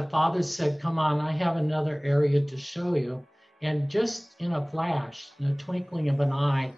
the father said, Come on, I have another area to show you. And just in a flash, in a twinkling of an eye,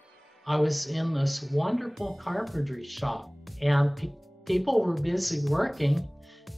I was in this wonderful carpentry shop and pe- people were busy working.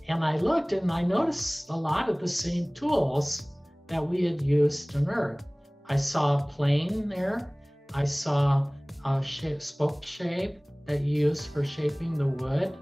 And I looked and I noticed a lot of the same tools that we had used on Earth. I saw a plane there. I saw a spokeshave that you use for shaping the wood.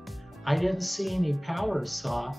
I didn't see any power saw.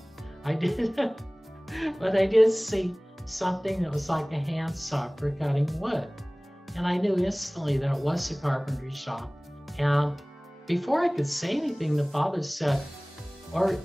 I did, but I did see something that was like a handsaw for cutting wood. And I knew instantly that it was a carpentry shop. And before I could say anything, the father said, or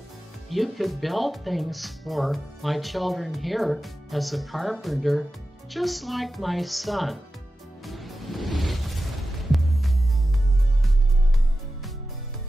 you could build things for my children here as a carpenter, just like my son.